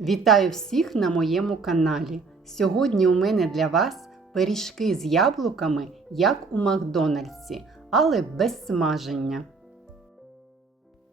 Вітаю всіх на моєму каналі. Сьогодні у мене для вас пиріжки з яблуками, як у Макдональдсі, але без смаження.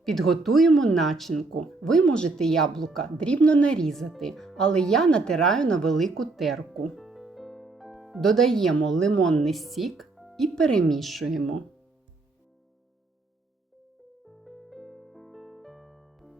Підготуємо начинку. Ви можете яблука дрібно нарізати, але я натираю на велику терку. Додаємо лимонний сік і перемішуємо.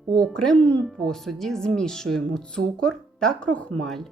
У окремому посуді змішуємо цукор та крохмаль.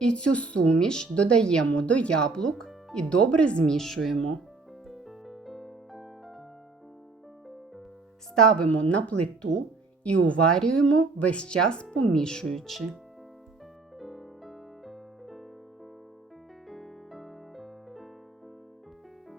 І цю суміш додаємо до яблук і добре змішуємо. Ставимо на плиту і уварюємо весь час помішуючи.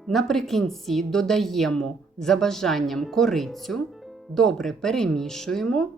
Наприкінці додаємо за бажанням корицю, добре перемішуємо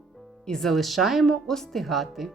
і залишаємо остигати.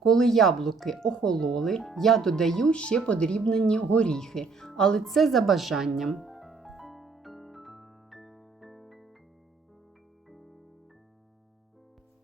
Коли яблуки охололи, я додаю ще подрібнені горіхи, але це за бажанням.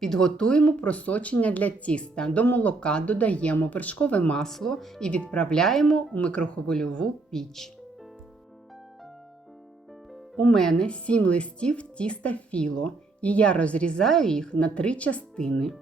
Підготуємо просочення для тіста. До молока додаємо вершкове масло і відправляємо у микрохвильову піч. У мене 7 листів тіста філо, і я розрізаю їх на три частини.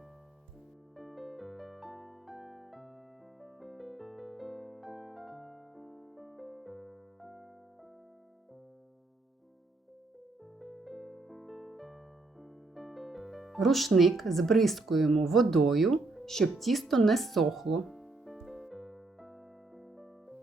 Рушник збризкуємо водою, щоб тісто не сохло.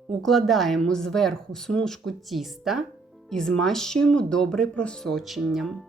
Укладаємо зверху смужку тіста і змащуємо добре просоченням.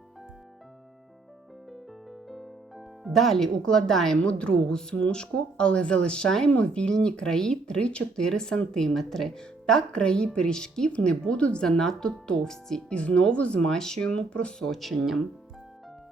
Далі укладаємо другу смужку, але залишаємо вільні краї 3-4 см. Так краї пиріжків не будуть занадто товсті і знову змащуємо просоченням.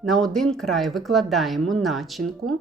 На один край викладаємо начинку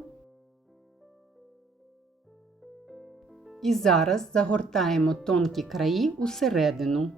і зараз загортаємо тонкі краї усередину.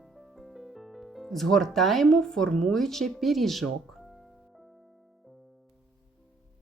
Згортаємо, формуючи пиріжок.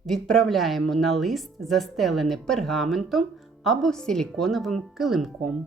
Відправляємо на лист, застелений пергаментом або силіконовим килимком.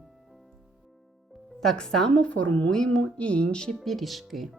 Так само формуємо і інші пиріжки.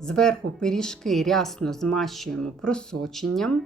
Зверху пиріжки рясно змащуємо просоченням,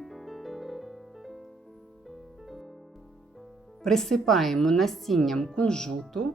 присипаємо насінням кунжуту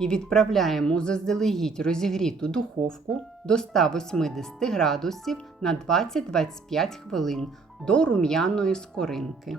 і відправляємо заздалегідь розігріту духовку до 180 градусів на 20-25 хвилин до рум'яної скоринки.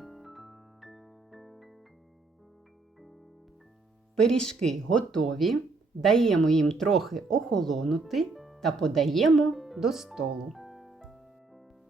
Пиріжки готові, даємо їм трохи охолонути та подаємо до столу.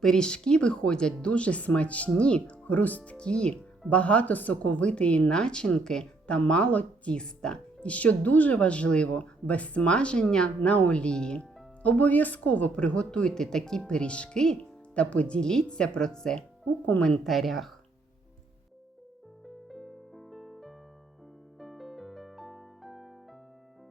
Пиріжки виходять дуже смачні, хрусткі, багато соковитої начинки та мало тіста. І що дуже важливо, без смаження на олії. Обов'язково приготуйте такі пиріжки та поділіться про це у коментарях.